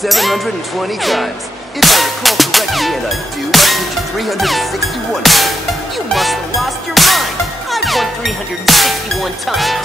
320 times. If I recall correctly, and I do, I you 361 times. You must have lost your mind. I've won 361 times.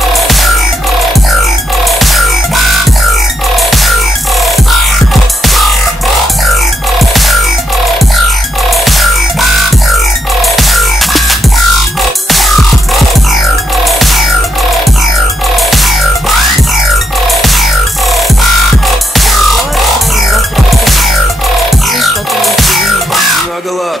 Snuggle up,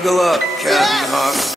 snuggle up, Captain and Hawk.